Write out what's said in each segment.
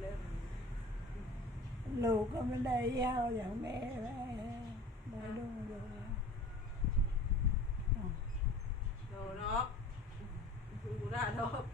แล้วลูกก็ไม่ได้ยาวอย่างแม่ได้ได้ลูกดูโดนอกรูหน้าดอก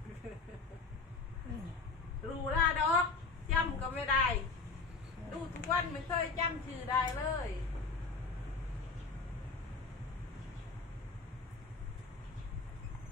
รูหน้าดอกจำก็ไม่ได้ ดูทุกวันไม่เคยจำชื่อได้เลย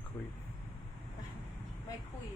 คุย ไม่คุย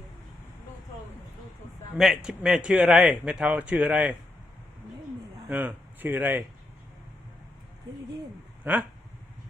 ดูโทรดูโทรศัพท์ แม่ชื่อแม่ชื่ออะไรแม่เท่าชื่ออะไรไม่มีละเออชื่ออะไรชื่อเย็นฮะ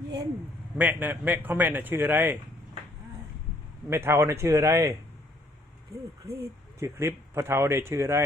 เย็นแม่น่ะแม่เขาแม่น่ะชื่ออะไรแม่เท่าน่ะชื่ออะไรชื่อคลิปชื่อคลิปพ่อเท่าได้ชื่ออะไร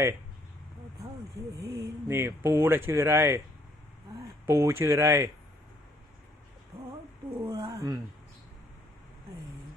เขาเท่าชื่อหินนี่ปูละชื่ออะไรอะปูชื่ออะไรเพราะปูละอืมไอ้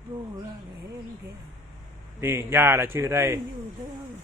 ปูละเห็นแค่นี่ย่าละชื่ออะไรอ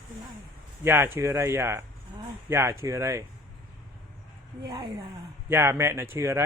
ยู่เท่าไหร่ย่าชื่ออะไรย่าฮะย่าชื่ออะไรยายละย่าแม่น่ะชื่ออะไร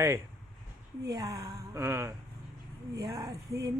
ยาเออยาสิน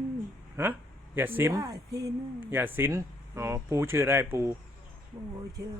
ฮะย่าซิมยาสินย่าสินอ๋อปูชื่ออะไรปูปูชื่อ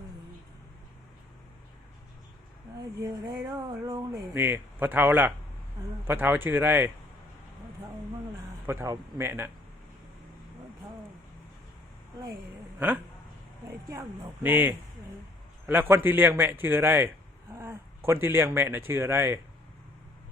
เออชื่ออะไรเนาะลงเลยนี่พ่อเท่าล่ะเออพ่อเท่าชื่ออะไรเขาเท่ามั่งละพ่อเท่าแม่น่ะเขาเท่าไล่ฮะ ไปจ้ำดอกนี่เออแล้วคนที่เลี้ยงแม่ชื่ออะไรฮะคนที่เลี้ยงแม่น่ะชื่ออะไร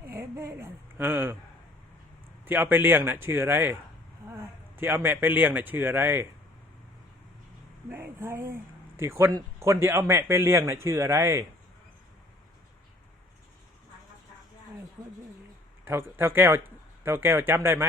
เอ๊ะแม่น่ะเออ ที่เอาไปเลี้ยงน่ะชื่ออะไรฮะที่เอาแม่ไปเลี้ยงน่ะชื่ออะไรแม่ใครที่คนคนที่เอาแม่ไปเลี้ยงน่ะชื่ออะไรไอ้คนเดียวเท่าเท่าแก้วเท่าแก้วจำได้ไหม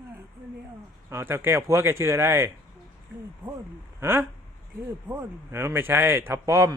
อ่าคนเดียวอ๋อเท่าแก้วพัวแกชื่ออะไรคือพ่นฮะ คือพ่นเออไม่ใช่ทับป้อม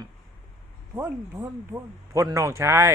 พ่นพ่นพ่นพ่นน้องชาย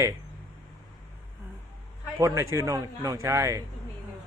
ใครพ่นน่ะชื่อน้องน้องชายอยู่ตรงนี้เลย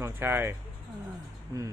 น้องชาย อ่าอืม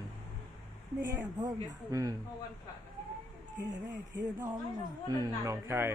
นี่พ่นอืมเพราะวันพระคืออะไรคือน้องอืมน้องชาย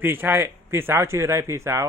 พี่ชายพี่สาวชื่ออะไรพี่สาว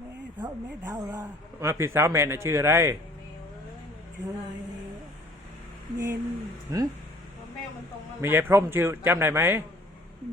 แม่เท่าแม่เท่าละอ่าพี่สาวแม่น่ะชื่ออะไรคือยินหืมแมวมันตรง มียายพรหมชื่อจำได้ไหม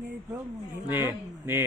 มีพระมุขนี่ นี่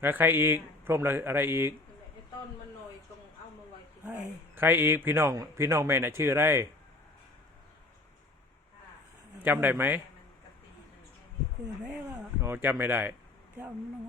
แล้วใครอีก พรหมแล้วอะไรอีกไอ้ต้นมันหน่อยตรงเอามาไว้ที่ใครใครอีกพี่น้อง พี่น้องแม่น่ะชื่ออะไรจำได้ไหมคือแม่ก็อ๋อจำไม่ได้จำน้อง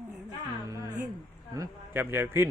อืมหินหืมจำใจพิน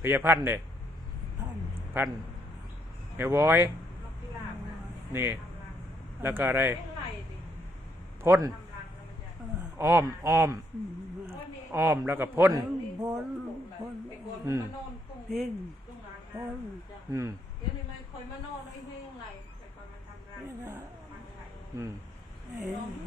พยาพันธ์เนี่ยพันพันธ์ไอ้วอย นี่ แล้วก็อะไรเป็นไรดิ พ่นเอออ้อมอ้อมอืมอ้อมแล้วก็พ่นพ่นพ่นไปกดอืมมานอนตรงหินตรงหลังพ่นอืมเดี๋ยวนี้มันคอยมานอนไอ้เฮ้ยยังไงแต่ก่อนมันทำร้ายนี่ก็อืมไอ้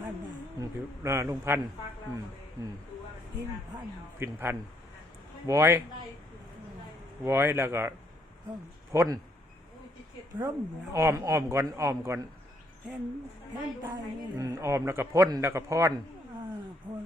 พันน่ะอืมผิวอ่าลุงพันธ์อืมอืมหินพันพินพันธ์วอยได้วอยแล้วก็พ่นพ่นพร้อมอ้อมอ้อมก่อนอ้อมก่อนเห็นเห็นตายนี่อืมอ้อมแล้วก็พ่นแล้วก็พรอ่าพ่น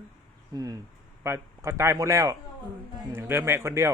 อืมไปเขาตายหมดแล้วเอออืมเหลือแม่คนเดียว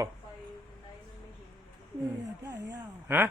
นี่ตายยาวฮะ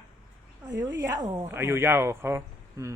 อายุยาวอายุยาวเขา อืม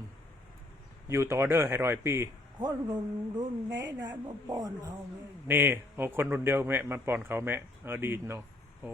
อยู่ต่อเด้อให้ร้อยปี คนรุ่นรุ่นแม่ได้มาป้อนเขาเลยนี่โอ้คนรุ่นเดียวแม่มันป้อนเขาแม่เออดีเนาะโอ้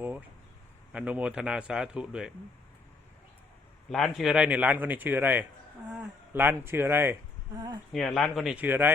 อนุโมทนาสาธุด้วยร้านชื่ออะไรเนี่ยร้านคนนี้ชื่ออะไรอ่า ร้านชื่ออะไรอ่าเนี่ยร้านคนนี้ชื่ออะไร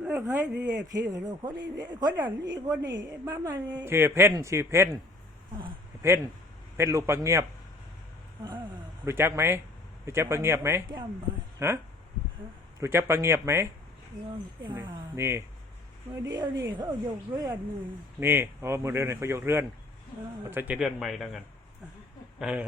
ไม่เคยเรียกชื่อเลยคนนี้คนนั้นนี่คนนี้มามานี่ชื่อเพ่นชื่อเพ่นอ่าเพ่นเพ่นลูกปังเงียบอ่ารู้จักไหมรู้จักปังเงียบไหมจำมาฮะรู้จักปังเงียบไหมโยมจ้านี่เมื่อเดียวนี่เขายกเลื่อนหนึ่งนี่โอ้มือเรือนเขายกเรือนอ่าเขาจะเรือนใหม่แล้วกัน เออ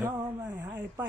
เขาไม่หายไป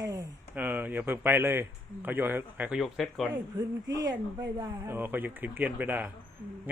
เอออย่าเพิ่งไปเลย เขายกให้เขายกเซตก่อนให้ขึ้นเกียนไปได้โอ้เขายกขึ้นเกียนไปได้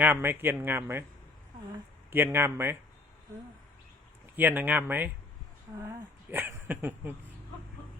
งามไหมเกียนงามไหมอ่าเกียนงามไหมเกียนน่ะงามไหมอ่า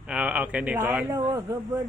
เอาเอาแค่นี้หก่ลาอยนแล้วก็เบิ้ล